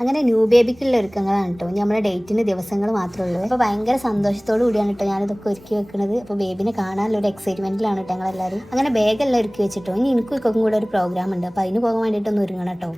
അങ്ങനെ ന്യൂ ബേബിക്കുള്ള ഒരുക്കങ്ങളാണ് കേട്ടോ നമ്മുടെ ഡേറ്റിന് ദിവസങ്ങൾ മാത്രമേ ഉള്ളൂ. അപ്പോൾ ഭയങ്കര സന്തോഷത്തോടു കൂടിയാണ് കേട്ടോ ഞാനിതൊക്കെ ഒരുക്കി വെക്കുന്നത്. അപ്പോൾ ബേബിനെ കാണാനുള്ള ഒരു എക്സൈറ്റ്മെന്റിലാണ് കേട്ടോ ഞങ്ങളെല്ലാവരും അങ്ങനെ ബാഗെല്ലാം ഒരുക്കി വെച്ചിട്ടോ ഇനി എനിക്കും ഇക്കും കൂടെ ഒരു പ്രോഗ്രാം ഉണ്ട്. അപ്പോൾ അതിന് പോകാൻ വേണ്ടിയിട്ടൊന്ന് ഒരുങ്ങണം കേട്ടോ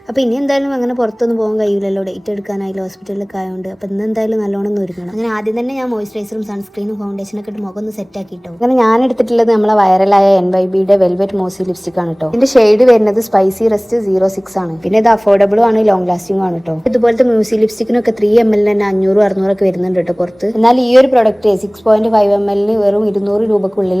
അപ്പോൾ ഇനി എന്തായാലും അങ്ങനെ പുറത്തൊന്നും പോകാൻ കഴിയില്ലല്ലോ ഡേറ്റ് എടുക്കാനായാലും ഹോസ്പിറ്റലിലൊക്കെ ആയതുകൊണ്ട് അപ്പോൾ ഇന്ന് എന്തായാലും നല്ലോണം ഒന്ന് ഒരുങ്ങണം. അങ്ങനെ ആദ്യം തന്നെ ഞാൻ മോയ്സ്ചറൈസറും സൺസ്ക്രീനും ഫൗണ്ടേഷനൊക്കെ ഇട്ട് മുഖം ഒന്ന് സെറ്റ് ആക്കിട്ടോ അങ്ങനെ ഞാൻ എടുത്തിട്ടുള്ളത് നമ്മളെ വൈറലായ എൻ വൈ ബിയുടെ വെൽവെറ്റ് മോസി ലിപ്സ്റ്റിക് ആണ് കേട്ടോ ഇതിന്റെ ഷെയ്ഡ് വരുന്നത് സ്പൈസി റെസ്റ്റ് സീറോ സിക്സ് ആണ്. പിന്നെ ഇത് അഫോർഡബിളും ആണ് ലോങ് ലാസ്റ്റിംഗും ആണ്. കേട്ടോ. ഇതുപോലത്തെ മ്യൂസി ലിപ്സ്റ്റിക്കിനൊക്കെ ത്രീ എം എൽ തന്നെ അഞ്ഞൂറ് അറുന്നൂറൊക്കെ വരുന്നുണ്ട് കേട്ടോ പുറത്ത്. എന്നാൽ ഈ ഒരു product six point five M എല്ലിന് വെറും ഇരുന്നൂറ് രൂപക്കുള്ളിൽ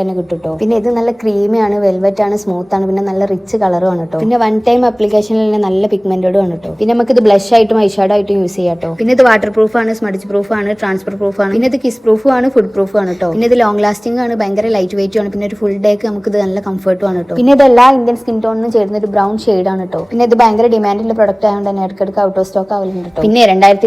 തന്നെ കിട്ടും പിന്നെ ഇത് നല്ല ക്രീമിയാണ് വെൽവെറ്റ് ആണ് സ്മൂത്ത് ആണ് പിന്നെ നല്ല റിച്ച് കളറും ആണ് കേട്ടോ. പിന്നെ വൺ ടൈം അപ്ലിക്കേഷനിൽ തന്നെ നല്ല പിഗ്മെന്റഡും ആണ് കേട്ടോ. പിന്നെ നമുക്ക് ഇത് ബ്ലഷ് ആയിട്ടും ഐഷാഡോ ആയിട്ടും യൂസ് ചെയ്യാം കേട്ടോ. പിന്നെ ഇത് വാട്ടർ പ്രൂഫ് ആണ് സ്മഡിച്ച് പ്രൂഫ് ആണ് ട്രാൻസ്ഫർ പ്രൂഫ് ആണ്. പിന്നെ ഇത് കിസ് പ്രൂഫ് ആണ് ഫുഡ് പ്രൂഫ് ആണ് കേട്ടോ. പിന്നെ ഇത് ലോങ് ലാസ്റ്റിംഗ് ആണ് ഭയങ്കര ലൈറ്റ് വെയിറ്റ് ആണ്. പിന്നെ ഒരു ഫുൾ ഡേക്ക് നമുക്ക് ഇത് നല്ല കംഫർട്ടും ആണ് കേട്ടോ. പിന്നെ ഇത് എല്ലാ ഇന്ത്യൻ സ്കിൻ ടോണിനും ചേരുന്ന ഒരു ബ്രൗൺ ഷെയ്ഡ് ആണ് കേട്ടോ. പിന്നെ ഇത് ഭയങ്കര ഡിമാൻഡുള്ള പ്രൊഡക്റ്റ് ആയതുകൊണ്ട് തന്നെ ഇടയ്ക്കിടയ്ക്ക് ഔട്ട് സ്റ്റോക്ക് ആവലുണ്ട് കേട്ടോ പിന്നെ രണ്ടായിരത്തി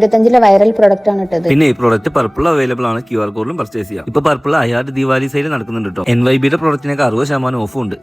ഇരുപത്തഞ്ചിലെ വൈറൽ പ്രോഡക്റ്റ് ആണ് കേട്ടത് ഇത്. പിന്നെ ഈ പ്രോഡക്റ്റ് പർപ്പിൾ അവൈലബിൾ ആണ് ക്യു ആർ കോഡിലും പർച്ചേസ് ചെയ്യാം. ഇപ്പൊ പർപ്പിൾ അയാട് ദിവാലി സെയിൽ നടക്കുന്നുണ്ട് കേട്ടോ എൻ വൈ ബിയുടെ പ്രോഡക്റ്റിനൊക്കെ അറുപത് ശതമാനം ഓഫും ഉണ്ട്.